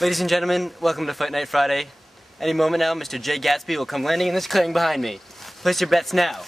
Ladies and gentlemen, welcome to Fight Night Friday. Any moment now, Mr. Jay Gatsby will come landing in this clearing behind me. Place your bets now.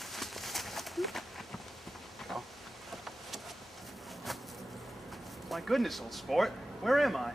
My goodness, old sport. Where am I?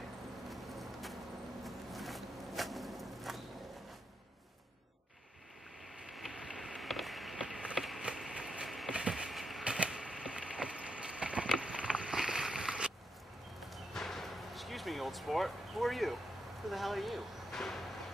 Excuse me, old sport. Who are you? Who the hell are you?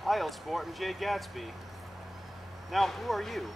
Hi, old sport. I'm Jay Gatsby. Now, who are you?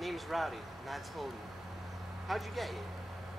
Name's Rowdy, and that's Holden. How'd you get here?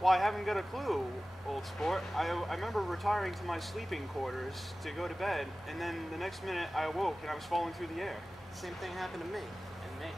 Well, I haven't got a clue, old sport. I, I remember retiring to my sleeping quarters to go to bed, and then the next minute I awoke and I was falling through the air. Same thing happened to me. And me.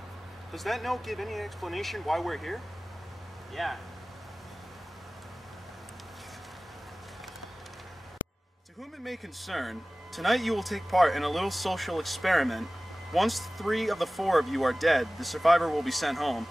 Does that note give any explanation why we're here? Yeah. To whom it may concern, tonight you will take part in a little social experiment. Once three of the four of you are dead, the survivor will be sent home.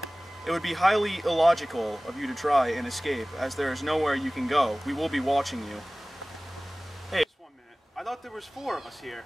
It would be highly illogical of you to try and escape, as there is nowhere you can go. We will be watching you. Hey, just one minute. I thought there was four of us here.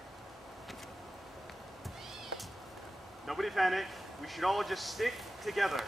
Nobody panic. We should all just stick together.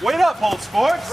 Wait up, old sports!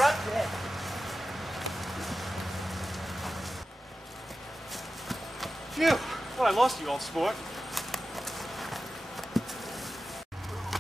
Phew! Well, I lost you, old sport.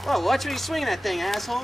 Whoa, watch where you swinging that thing, asshole.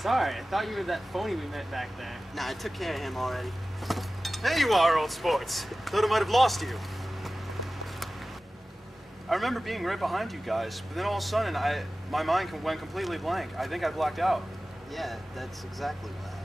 Sorry, I thought you were that phony we met back there. Nah, I took care of him already. There you are, old sports. Thought I might have lost you. I remember being right behind you guys, but then all of a sudden, I my mind went completely blank. I think I blacked out. Yeah, that's exactly what happened.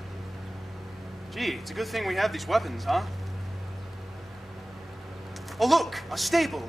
Gee, it's a good thing we have these weapons, huh? Oh look, a stable.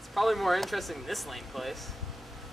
It's probably more interesting than this lame place.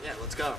Yeah, let's go.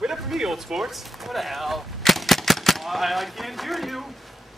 Wait up for me, old sports. What the hell? I, I can't hear you.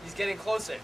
He's getting closer.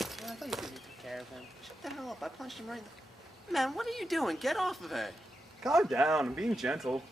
I thought you said you took care of him. Shut the hell up. I punched him right in the... Man, what are you doing? Get off of it. Calm down. I'm being gentle.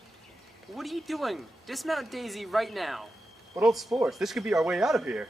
What are you doing? Dismount Daisy right now. But old sports, this could be our way out of here.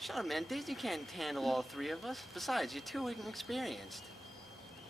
Shut up, man. Daisy can't handle all three of us. Besides, you're too inexperienced.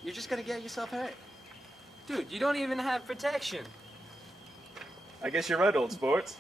You're just gonna get yourself hurt. Dude, you don't even have protection. I guess you're right, old sports.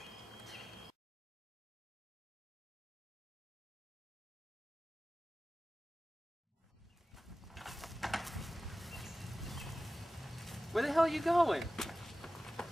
Where the hell are you going?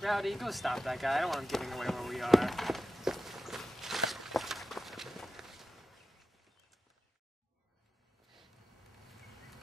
Rowdy, go stop that guy. I don't want him giving away where we are.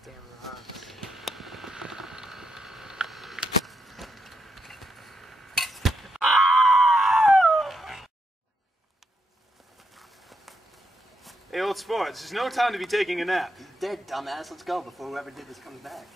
Damn rocks. Hey, old sports, there's no time to be taking a nap. Dead, dumbass. Let's go before whoever did this comes back.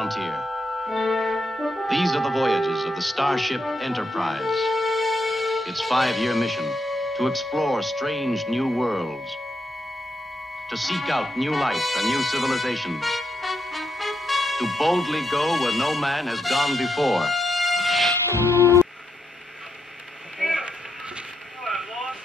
Frontier. These are the voyages of the Starship Enterprise. Its five year mission to explore strange new worlds, to seek out new life and new civilizations, to boldly go where no man has gone before.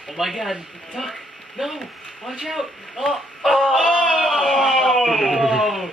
Oh my god, Duck! No! Watch out! Oh! Oh!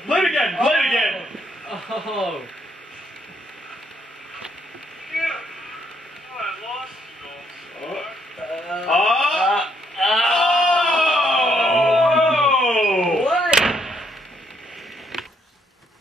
Play it again, play it again! Oh! Oh! Oh! What?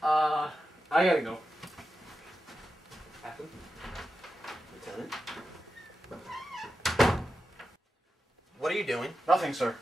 Uh, I gotta go. Captain? Lieutenant? What are you doing? Nothing, sir.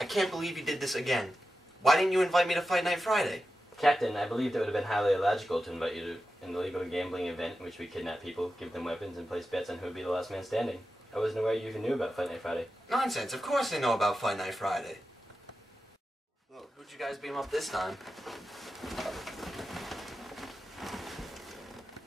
I can't believe you did this again. Why didn't you invite me to Fight Night Friday? Captain, I believed it would have been highly illogical to invite you to an illegal gambling event in which we kidnap people, give them weapons, and place bets on who would be the last man standing. I wasn't aware you even knew about Fight Night Friday. Nonsense. Of course I know about Fight Night Friday. Well, who'd you guys beat him up this time?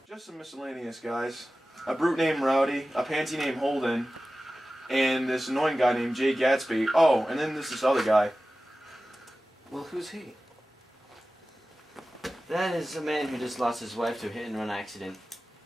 Just some miscellaneous guys. A brute named Rowdy, a pansy named Holden, and this annoying guy named Jay Gatsby. Oh, and then this this other guy. Well, who's he? That is a man who just lost his wife to a hit and run accident.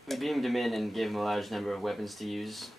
We beamed him in and gave him a large number of weapons to use.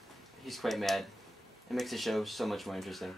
He's quite mad. It makes the show so much more interesting.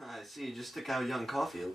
I see. You just took out young Caulfield.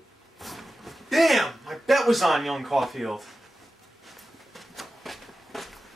Damn! My bet was on young Caulfield.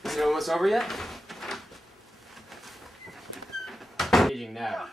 Is it almost over yet? Aging now.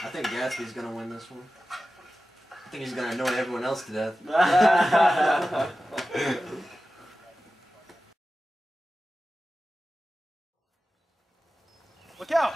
I think Gatsby's gonna win this one. I think he's gonna annoy everyone else to death. Look out!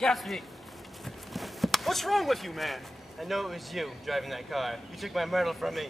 George? me! What's wrong with you, man? I know it was you driving that car. You took my Myrtle from me.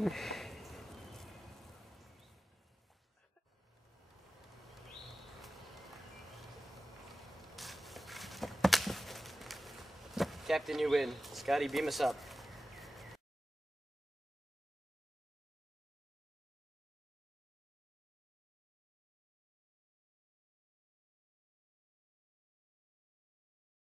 Captain, you win. Scotty, beam us up.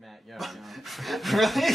Matt, yeah. really?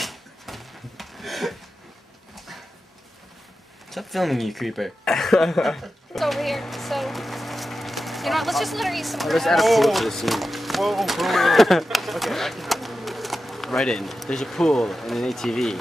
Stop filming, you creeper. It's over here. So, you know what? Let's just let her eat some Let's add a pool to the scene. Whoa, whoa, okay, I. Right in. There's a pool and an ATV.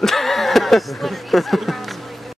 Just let her eat some grass before you go.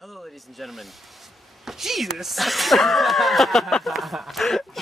Hello, ladies and gentlemen. Jesus!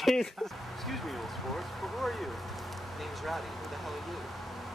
Jesus! Excuse me, old sport, but who are you? My Name's Rowdy. Who the hell are you?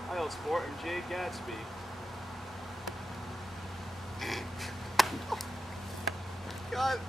Hi, old sport. I'm Jay Gatsby. God.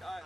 God.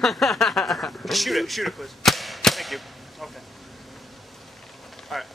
shoot it, shoot it, please. Thank you. Okay. Alright.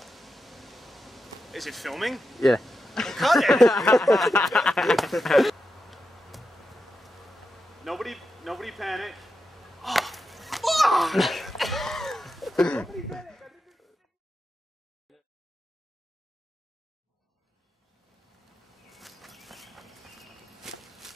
Is it filming? Yeah. Cut it! nobody, nobody panic.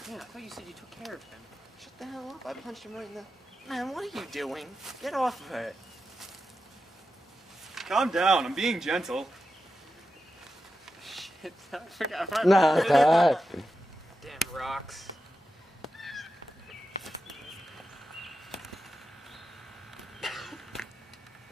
Man, I thought you said you took care of him. Shut the hell up. I punched him right in the. Man, what are you doing? Get off of it. Calm down, I'm being gentle. Shit, I forgot my Nah, damn rocks.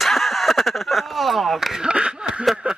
oh, God.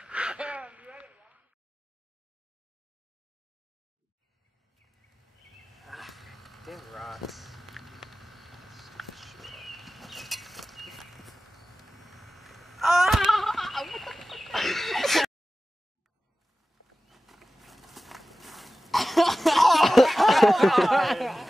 Damn rocks.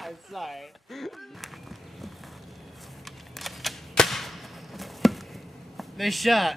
I'm sorry. Nice shot.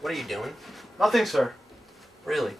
What are you doing? Nothing, sir. Really?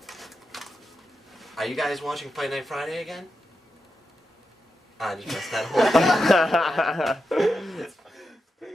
Are you guys watching Fight Night Friday again? Ah, I just missed that whole thing.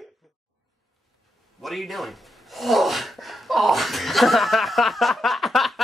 what are you doing? oh. oh.